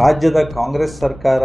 ರಾಜ್ಯದ ಕಾಂಗ್ರೆಸ್ ಸರ್ಕಾರ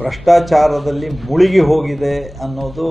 ಭ್ರಷ್ಟಾಚಾರದಲ್ಲಿ ಮುಳುಗಿ ಹೋಗಿದೆ ಅನ್ನೋದು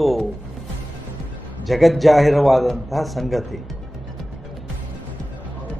ಜಗಜ್ಜಾಹಿರವಾದಂತಹ ಸಂಗತಿ.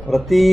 ಪ್ರತಿ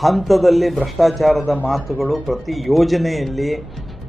ಹಂತದಲ್ಲಿ ಭ್ರಷ್ಟಾಚಾರದ ಮಾತುಗಳು ಪ್ರತಿ ಯೋಜನೆಯಲ್ಲಿ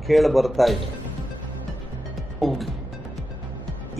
ಕೇಳಿ ಬರ್ತಾ ಇದೆ.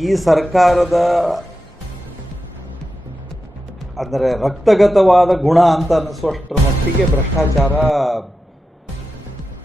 ಈ ಸರ್ಕಾರದ ಅಂದರೆ ರಕ್ತಗತವಾದ ಗುಣ ಅಂತ ಅನ್ನಿಸುವಷ್ಟರ ಮಟ್ಟಿಗೆ ಭ್ರಷ್ಟಾಚಾರ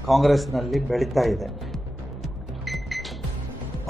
ಕಾಂಗ್ರೆಸ್ನಲ್ಲಿ ಬೆಳೀತಾ ಇದೆ.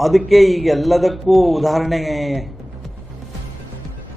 ಅದಕ್ಕೆ ಈಗ ಎಲ್ಲದಕ್ಕೂ ಉದಾಹರಣೆ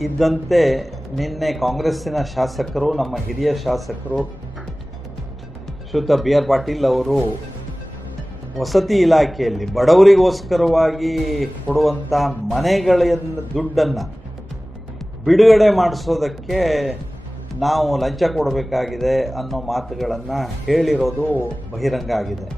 ಇದ್ದಂತೆ ನಿನ್ನೆ ಕಾಂಗ್ರೆಸ್ಸಿನ ಶಾಸಕರು, ನಮ್ಮ ಹಿರಿಯ ಶಾಸಕರು ಶ್ರುತ ಬಿ ಆರ್ ಪಾಟೀಲ್ ಅವರು ವಸತಿ ಇಲಾಖೆಯಲ್ಲಿ ಬಡವರಿಗೋಸ್ಕರವಾಗಿ ಕೊಡುವಂಥ ಮನೆಗಳ ದುಡ್ಡನ್ನು ಬಿಡುಗಡೆ ಮಾಡಿಸೋದಕ್ಕೆ ನಾವು ಲಂಚ ಕೊಡಬೇಕಾಗಿದೆ ಅನ್ನೋ ಮಾತುಗಳನ್ನು ಹೇಳಿರೋದು ಬಹಿರಂಗ ಆಗಿದೆ.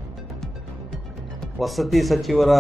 ವಸತಿ ಸಚಿವರ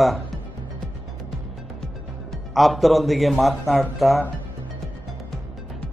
ಆಪ್ತರೊಂದಿಗೆ ಮಾತನಾಡ್ತಾ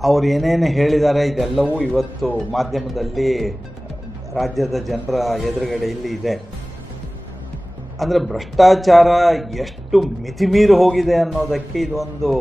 ಅವ್ರು ಏನೇನು ಹೇಳಿದ್ದಾರೆ ಇದೆಲ್ಲವೂ ಇವತ್ತು ಮಾಧ್ಯಮದಲ್ಲಿ ರಾಜ್ಯದ ಜನರ ಎದುರುಗಡೆಯಲ್ಲಿ ಇದೆ. ಅಂದರೆ ಭ್ರಷ್ಟಾಚಾರ ಎಷ್ಟು ಮಿತಿಮೀರಿ ಹೋಗಿದೆ ಅನ್ನೋದಕ್ಕೆ ಇದೊಂದು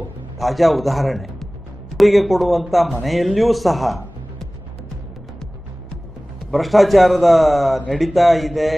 ತಾಜಾ ಉದಾಹರಣೆ. ಅವರಿಗೆ ಕೊಡುವಂಥ ಮನೆಯಲ್ಲಿಯೂ ಸಹ ಭ್ರಷ್ಟಾಚಾರದ ನಡೀತಾ ಇದೆ.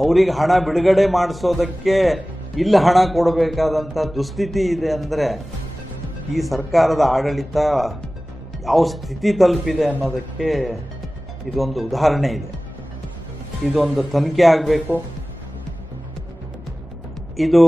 ಅವರಿಗೆ ಹಣ ಬಿಡುಗಡೆ ಮಾಡಿಸೋದಕ್ಕೆ ಇಲ್ಲಿ ಹಣ ಕೊಡಬೇಕಾದಂಥ ದುಸ್ಥಿತಿ ಇದೆ ಅಂದರೆ ಈ ಸರ್ಕಾರದ ಆಡಳಿತ ಯಾವ ಸ್ಥಿತಿ ತಲುಪಿದೆ ಅನ್ನೋದಕ್ಕೆ ಇದೊಂದು ಉದಾಹರಣೆ ಇದೆ. ಇದೊಂದು ತನಿಖೆ ಆಗಬೇಕು. ಇದು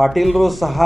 ಪಾಟೀಲರು ಸಹ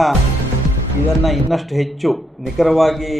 ಇದನ್ನು ಇನ್ನಷ್ಟು ಹೆಚ್ಚು ನಿಖರವಾಗಿ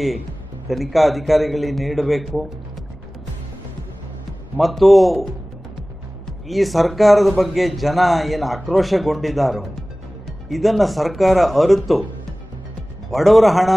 ತನಿಖಾ ಅಧಿಕಾರಿಗಳಿಗೆ ನೀಡಬೇಕು. ಮತ್ತು ಈ ಸರ್ಕಾರದ ಬಗ್ಗೆ ಜನ ಏನು ಆಕ್ರೋಶಗೊಂಡಿದ್ದಾರೋ, ಇದನ್ನು ಸರ್ಕಾರ ಅರಿತು ಬಡವರ ಹಣ,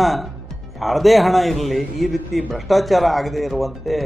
ಯಾರದೇ ಹಣ ಇರಲಿ, ಈ ರೀತಿ ಭ್ರಷ್ಟಾಚಾರ ಆಗದೇ ಇರುವಂತೆ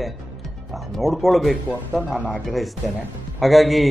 ನೋಡಿಕೊಳ್ಬೇಕು ಅಂತ ನಾನು ಆಗ್ರಹಿಸ್ತೇನೆ. ಹಾಗಾಗಿ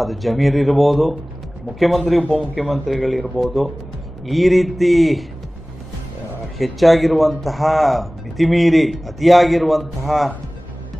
ಅದು ಜಮೀರ್ ಇರ್ಬೋದು, ಮುಖ್ಯಮಂತ್ರಿ, ಉಪಮುಖ್ಯಮಂತ್ರಿಗಳಿರ್ಬೋದು ಈ ರೀತಿ ಹೆಚ್ಚಾಗಿರುವಂತಹ, ಮಿತಿಮೀರಿ, ಅತಿಯಾಗಿರುವಂತಹ,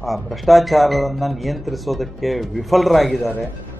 ಆ, ಭ್ರಷ್ಟಾಚಾರವನ್ನು ನಿಯಂತ್ರಿಸೋದಕ್ಕೆ ವಿಫಲರಾಗಿದ್ದಾರೆ.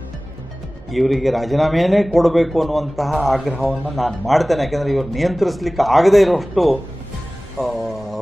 ಇವರಿಗೆ ರಾಜೀನಾಮೆಯೇ ಕೊಡಬೇಕು ಅನ್ನುವಂತಹ ಆಗ್ರಹವನ್ನು ನಾನು ಮಾಡ್ತೇನೆ. ಯಾಕೆಂದರೆ ಇವರು ನಿಯಂತ್ರಿಸಲಿಕ್ಕೆ ಆಗದೇ ಇರೋಷ್ಟು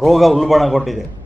ರೋಗ ಉಲ್ಬಣಗೊಂಡಿದೆ.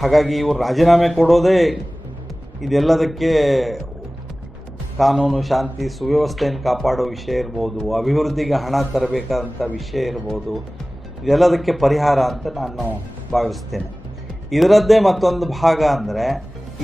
ಹಾಗಾಗಿ ಇವರು ರಾಜೀನಾಮೆ ಕೊಡೋದೇ ಇದೆಲ್ಲದಕ್ಕೆ ಕಾನೂನು ಶಾಂತಿ ಸುವ್ಯವಸ್ಥೆಯನ್ನು ಕಾಪಾಡೋ ವಿಷಯ ಇರ್ಬೋದು, ಅಭಿವೃದ್ಧಿಗೆ ಹಣ ತರಬೇಕಾದಂಥ ವಿಷಯ ಇರ್ಬೋದು, ಇದೆಲ್ಲದಕ್ಕೆ ಪರಿಹಾರ ಅಂತ ನಾನು ಭಾವಿಸ್ತೇನೆ. ಇದರದ್ದೇ ಮತ್ತೊಂದು ಭಾಗ ಅಂದರೆ,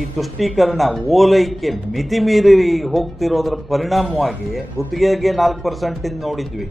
ಈ ತುಷ್ಟೀಕರಣ ಓಲೈಕೆ ಮಿತಿ ಮೀರಿ ಹೋಗ್ತಿರೋದ್ರ ಪರಿಣಾಮವಾಗಿ ಗುತ್ತಿಗೆಗೆ ನಾಲ್ಕು ಪರ್ಸೆಂಟಿಂದ ನೋಡಿದ್ವಿ.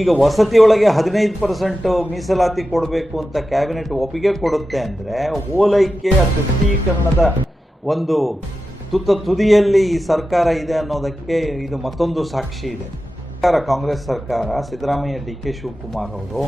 ಈಗ ವಸತಿಯೊಳಗೆ ಹದಿನೈದು ಪರ್ಸೆಂಟು ಮೀಸಲಾತಿ ಕೊಡಬೇಕು ಅಂತ ಕ್ಯಾಬಿನೆಟ್ ಒಪ್ಪಿಗೆ ಕೊಡುತ್ತೆ ಅಂದರೆ, ಓಲೈಕೆ ತುಷ್ಟೀಕರಣದ ಒಂದು ತುತ್ತ ತುದಿಯಲ್ಲಿ ಈ ಸರ್ಕಾರ ಇದೆ ಅನ್ನೋದಕ್ಕೆ ಇದು ಮತ್ತೊಂದು ಸಾಕ್ಷಿ ಇದೆ. ಸರ್ಕಾರ, ಕಾಂಗ್ರೆಸ್ ಸರ್ಕಾರ, ಸಿದ್ದರಾಮಯ್ಯ, ಡಿ ಕೆ ಶಿವಕುಮಾರ್ ಅವರು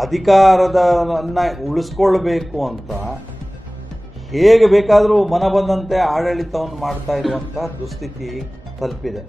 ಅಧಿಕಾರದನ್ನ ಉಳಿಸ್ಕೊಳ್ಬೇಕು ಅಂತ ಹೇಗೆ ಬೇಕಾದರೂ ಮನ ಬಂದಂತೆ ಆಡಳಿತವನ್ನು ಮಾಡ್ತಾ ಇರುವಂಥ ದುಸ್ಥಿತಿ ತಲುಪಿದೆ.